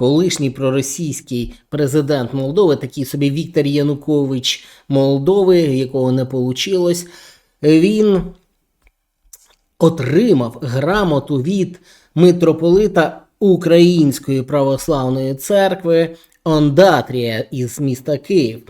колишній проросійський президент Молдови, такий собі Віктор Янукович Молдови, якого не вийшло, він отримав грамоту від митрополита Української православної церкви Ондатрія із міста Київ.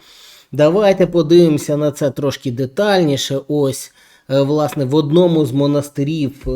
Давайте подивимося на це трошки детальніше. Ось, е, власне, в одному з монастирів е,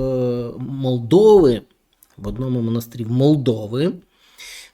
Молдови, в одному монастирі Молдови,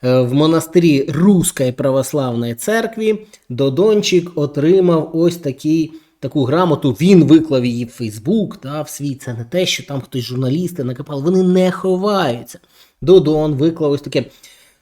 в монастирі Руської православної церкви Додончик отримав ось такий, таку грамоту. Він виклав її в Фейсбук, да, в свій. Це не те, що там хтось журналісти накопали. Вони не ховаються. Додон виклав ось таке.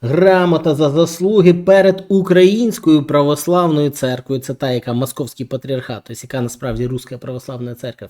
Грамота за заслуги перед Українською православною церквою. Це та, яка Московський патріархат, тобто яка насправді Руська православна церква.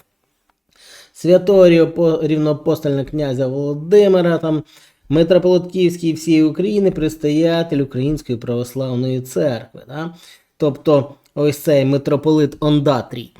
Святого рівно- рівноапостольного князя Володимира, там, митрополит Київський всієї України, предстоятель Української православної церкви. Да? Тобто, ось цей митрополит Ондатрій.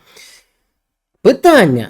Питання.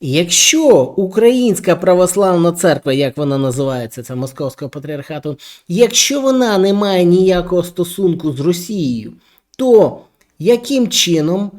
Якщо Українська православна церква, як вона називається, це Московського патріархату, якщо вона не має ніякого стосунку з Росією, то яким чином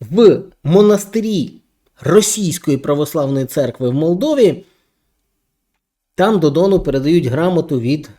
в монастирі Російської православної церкви в Молдові там Додону передають грамоту від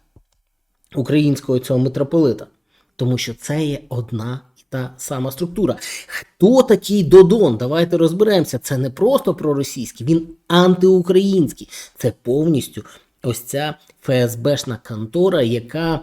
українського цього митрополита? Тому що це є одна і та сама структура. Хто такий Додон? Давайте розберемося. Це не просто проросійський, він антиукраїнський. Це повністю ось ця ФСБшна контора, яка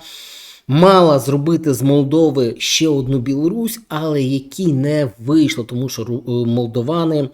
мала зробити з Молдови ще одну Білорусь, але якій не вийшло, тому що е, молдовани,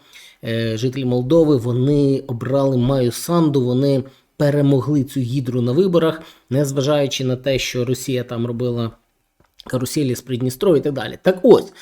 е, жителі Молдови, вони обрали Маю Санду, вони перемогли цю гідру на виборах, незважаючи на те, що Росія там робила каруселі з Придністров'я і так далі. Так ось,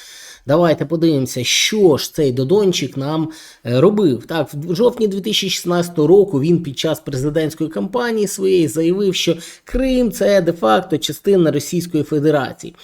давайте подивимося, що ж цей Додончик нам е, робив. Так, в жовтні 2016 року він під час президентської кампанії своєї заявив, що Крим це де-факто частина Російської Федерації.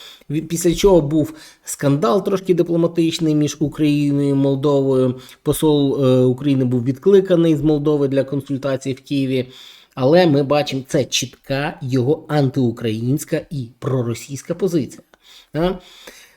Після чого був скандал трошки дипломатичний між Україною і Молдовою. Посол е, України був відкликаний з Молдови для консультацій в Києві. Але ми бачимо, це чітка його антиукраїнська і проросійська позиція.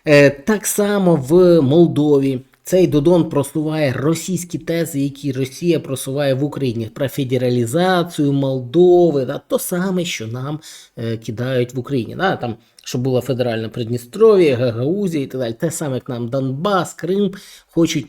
Е, так само в Молдові цей Додон просуває російські тези, які Росія просуває в Україні про федералізацію Молдови, да? то саме, що нам е, кидають в Україні. Да? Там, щоб була федеральна Придністров'я, Гагаузія і так далі. Те саме, як нам Донбас, Крим хочуть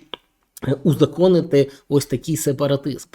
е, узаконити ось такий сепаратизм.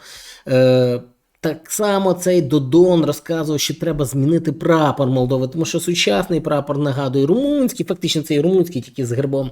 Е, так само цей Додон розказував, що треба змінити прапор Молдови, тому що сучасний прапор нагадує румунський, фактично це і румунський, тільки з гербом.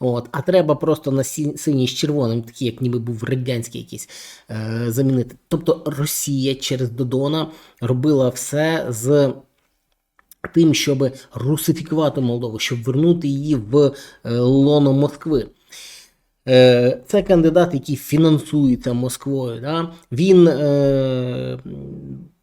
От, а треба просто на синій з червоним, такий, як ніби був радянський якийсь, е, замінити. Тобто Росія через Додона робила все з тим, щоб русифікувати Молдову, щоб вернути її в е, лоно Москви. Е, Це кандидат, який фінансується Москвою. Да? Він е,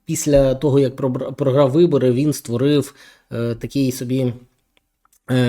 після того, як програв вибори, він створив е, такий собі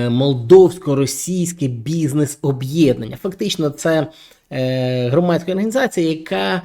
молдовсько-російське бізнес-об'єднання. Фактично, це громадська організація, яка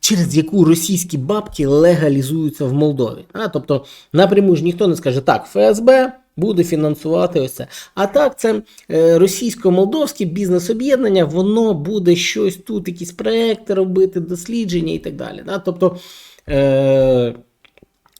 через яку російські бабки легалізуються в Молдові. А, тобто напряму ж ніхто не скаже, так, ФСБ буде фінансувати ось це. А так, це е, російсько-молдовське бізнес-об'єднання, воно буде щось тут, якісь проекти робити, дослідження і так далі. Да? Тобто е,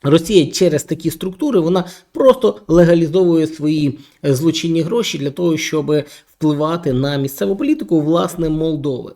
Росія через такі структури вона просто легалізовує свої е, злочинні гроші для того, щоб впливати на місцеву політику власне Молдови.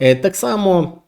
Е, Так само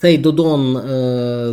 цей Додон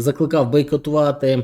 закликав бойкотувати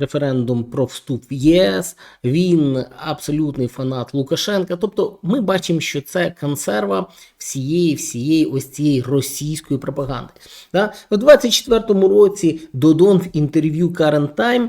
референдум про вступ в ЄС. Він абсолютний фанат Лукашенка. Тобто, ми бачимо, що це консерва всієї всієї ось цієї російської пропаганди. Да? У 24-му році Додон в інтерв'ю Current Time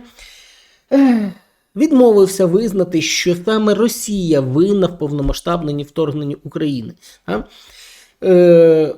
е, відмовився визнати, що саме Росія винна в повномасштабному вторгненні України. Е,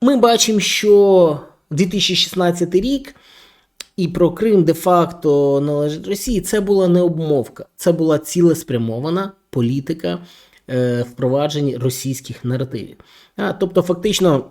ми бачимо, що 2016 рік і про Крим де-факто належить Росії. Це була не обмовка, це була цілеспрямована політика е, впровадження російських наративів. А, тобто, фактично,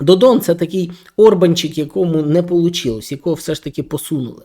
Додон це такий Орбанчик, якому не вийшло, якого все ж таки посунули.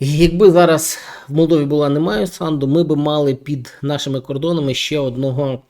І Якби зараз в Молдові була немає Санду, ми б мали під нашими кордонами ще одного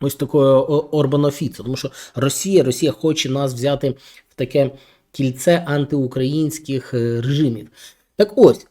ось такого о- Орбанофіца. Тому що Росія, Росія хоче нас взяти в таке кільце антиукраїнських е, режимів. Так ось,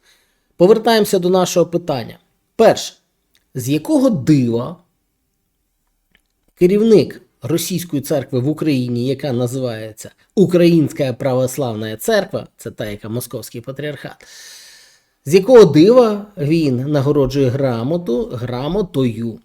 повертаємося до нашого питання. Перше, з якого дива керівник російської церкви в Україні, яка називається Українська Православна Церква, це та, яка Московський патріархат, з якого дива він нагороджує грамоту, грамотою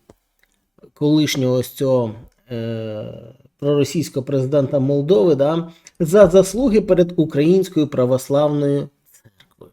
колишнього ось цього е, проросійського президента Молдови да, за заслуги перед Українською православною церквою.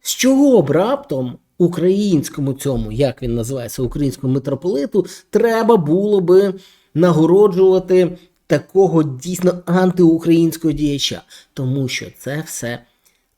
З чого б раптом українському цьому, як він називається, українському митрополиту, треба було би нагороджувати такого дійсно антиукраїнського діяча, тому що це все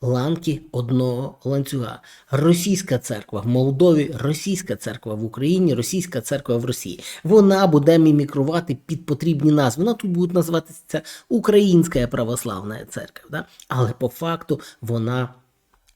ланки одного ланцюга. Російська церква в Молдові, російська церква в Україні, російська церква в Росії. Вона буде мімікрувати під потрібні назви. Вона тут буде називатися Українська православна церква. Да? Але по факту вона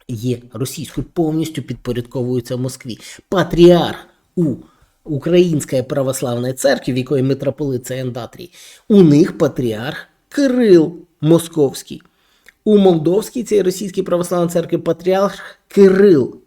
є російською, повністю підпорядковується в Москві. Патріарх у Української православної церкви, в якої митрополит це Ендатрій, у них патріарх Кирил Московський. У Молдовській цій російській православній церкві патріарх Кирил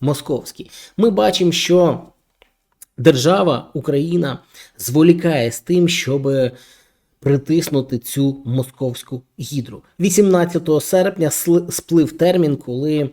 Московський. Ми бачимо, що держава Україна зволікає з тим, щоб притиснути цю московську гідру. 18 серпня сплив термін, коли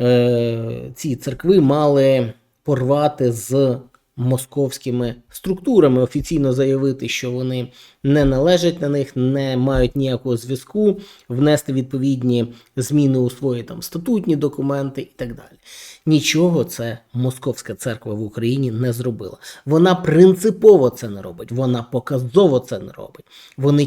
е, ці церкви мали порвати з московськими структурами, офіційно заявити, що вони не належать на них, не мають ніякого зв'язку, внести відповідні зміни у свої там статутні документи і так далі. Нічого це Московська церква в Україні не зробила. Вона принципово це не робить, вона показово це не робить. Вони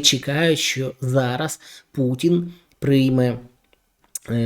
чекають, що зараз Путін прийме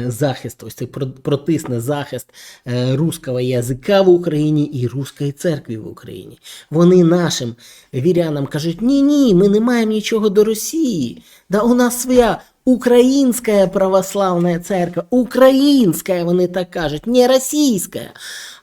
захист, ось цей протисне захист е, руского язика в Україні і руської церкви в Україні. Вони нашим вірянам кажуть: ні, ні, ми не маємо нічого до Росії. Да у нас своя українська православна церква, українська, вони так кажуть, не російська.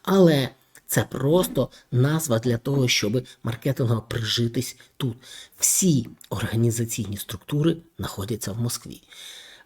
Але це просто назва для того, щоб маркетингово прижитись тут. Всі організаційні структури знаходяться в Москві.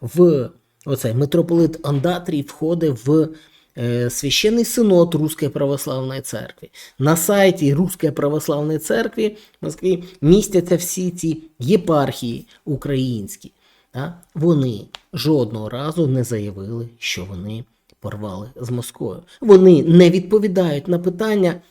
В оцей митрополит Андатрій входить в е, священний синод Руської православної церкви. На сайті Руської православної церкви в Москві містяться всі ці єпархії українські. Да? Вони жодного разу не заявили, що вони порвали з Москвою. Вони не відповідають на питання,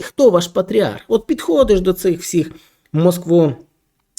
хто ваш патріарх. От підходиш до цих всіх Москво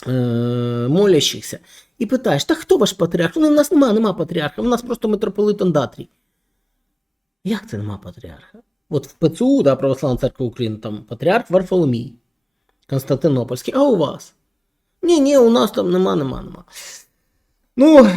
е, молящихся і питаєш, та хто ваш патріарх? Ну, в нас нема, нема патріарха, в нас просто митрополит Андатрій. Як це нема патріарха? От в ПЦУ, да, Православна церква України, там патріарх Варфоломій, Константинопольський, а у вас? Ні, ні, у нас там нема, нема, нема. Ну,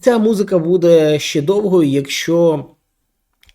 ця музика буде ще довгою, якщо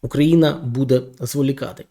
Україна буде зволікати.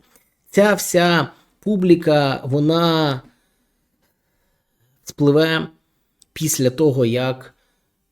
Ця вся публіка, вона спливе після того, як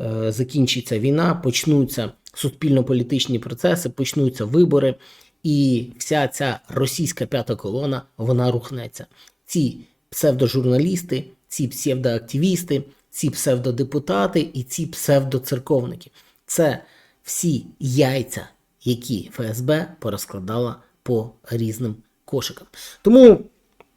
е, закінчиться війна, почнуться суспільно-політичні процеси, почнуться вибори, і вся ця російська п'ята колона вона рухнеться. Ці псевдожурналісти, ці псевдоактивісти, ці псевдодепутати і ці псевдоцерковники це всі яйця, які ФСБ порозкладала по різним кошикам. Тому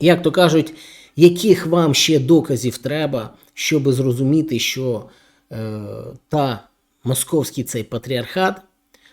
як то кажуть, яких вам ще доказів треба, щоб зрозуміти, що е, та московський цей патріархат,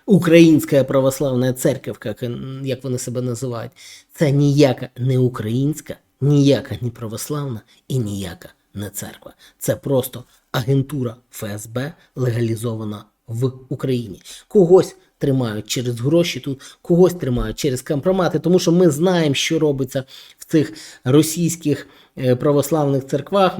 Українська православна церква, як, як вони себе називають, це ніяка не українська, ніяка не православна і ніяка не церква. Це просто агентура ФСБ легалізована в Україні. Когось тримають через гроші тут, когось тримають через компромати, тому що ми знаємо, що робиться в цих російських е, православних церквах,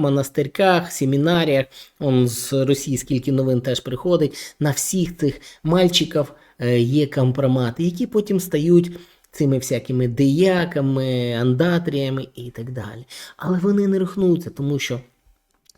монастирках, семінаріях. Он з Росії скільки новин теж приходить. На всіх цих мальчиків е, є компромати, які потім стають цими всякими деяками, андатріями і так далі. Але вони не рухнуться, тому що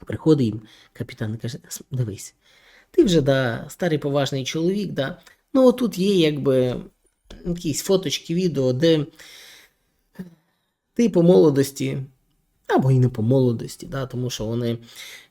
приходить їм капітан і каже: дивись, ти вже да, старий поважний чоловік, да, Ну, отут є якби якісь фоточки, відео, де ти по молодості, або і не по молодості, да, тому що вони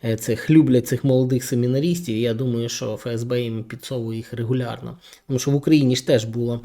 е, цих люблять цих молодих семінарістів. Я думаю, що ФСБ їм підсовує їх регулярно. Тому що в Україні ж теж було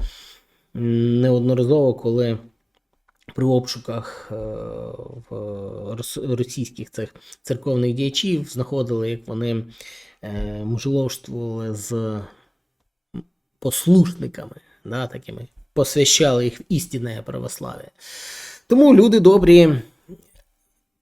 неодноразово, коли при обшуках е, російських цих церковних діячів знаходили, як вони е, з послушниками, да, такими, посвящали їх в істинне православ'я. Тому, люди добрі,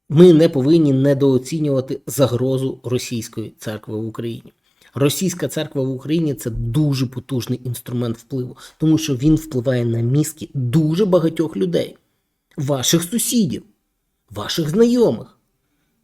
ми не повинні недооцінювати загрозу російської церкви в Україні. Російська церква в Україні це дуже потужний інструмент впливу, тому що він впливає на мізки дуже багатьох людей, ваших сусідів, ваших знайомих,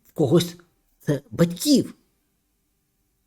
в когось це батьків.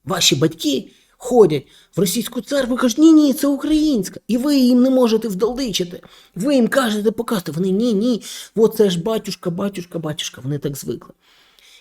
Ваші батьки ходять в російську церкву і кажуть, ні, ні, це українська. І ви їм не можете вдаличити. Ви їм кажете, показати. Вони ні, ні. От це ж батюшка, батюшка, батюшка. Вони так звикли.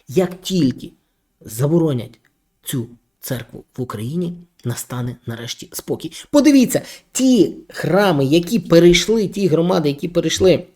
Як тільки заборонять цю церкву в Україні, настане нарешті спокій. Подивіться, ті храми, які перейшли, ті громади, які перейшли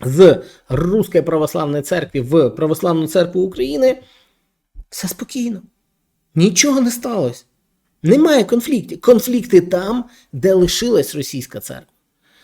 з Руської православної церкви в Православну церкву України, все спокійно. Нічого не сталося. Немає конфліктів. Конфлікти там, де лишилась російська церква.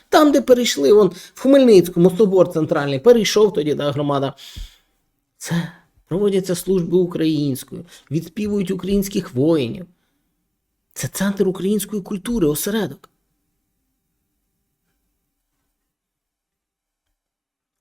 Там, де перейшли, вон в Хмельницькому собор центральний, перейшов тоді да, громада. Це проводяться служби українською, відспівують українських воїнів. Це центр української культури, осередок.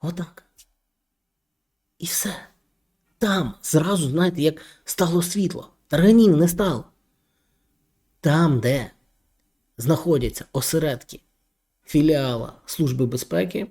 Отак. І все. Там зразу, знаєте, як стало світло. Тарганів не стало. Там, де знаходяться осередки філіала Служби безпеки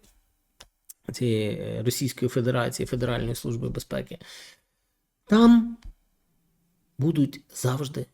цієї Російської Федерації, Федеральної служби безпеки, там будуть завжди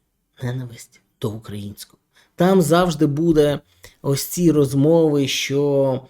ненависть до українського. Там завжди буде ось ці розмови, що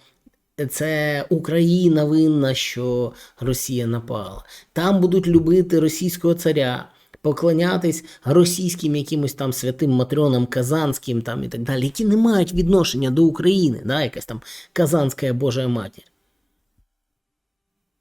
це Україна винна, що Росія напала. Там будуть любити російського царя, поклонятись російським якимось там святим матрьонам казанським там і так далі, які не мають відношення до України, да, якась там Казанська Божа Матір.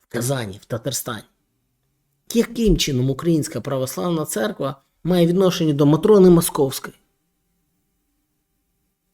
В Казані, в Татарстані. Яким чином Українська православна церква має відношення до Матрони Московської?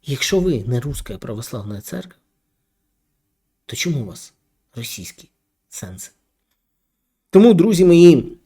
Якщо ви не Руська православна церква, то чому у вас російські сенси? Тому, друзі мої,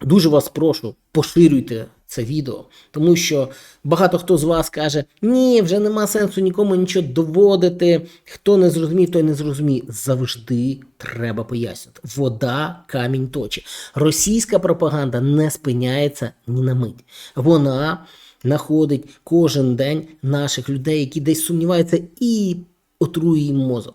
дуже вас прошу, поширюйте це відео, тому що багато хто з вас каже: ні, вже нема сенсу нікому нічого доводити. Хто не зрозумів, той не зрозумів. Завжди треба пояснювати. Вода камінь точить. Російська пропаганда не спиняється ні на мить. Вона знаходить кожен день наших людей, які десь сумніваються, і отрує їм мозок.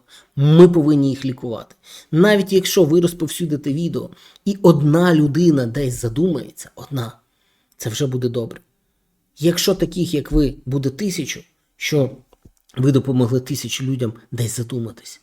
Ми повинні їх лікувати. Навіть якщо ви розповсюдите відео, і одна людина десь задумається, одна, це вже буде добре. Якщо таких, як ви, буде тисячу, що ви допомогли тисячі людям десь задуматись,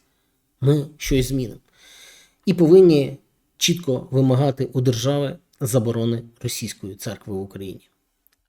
ми щось змінимо. І повинні чітко вимагати у держави заборони російської церкви в Україні.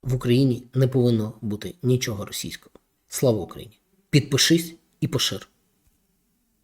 В Україні не повинно бути нічого російського. Слава Україні! Підпишись і пошир.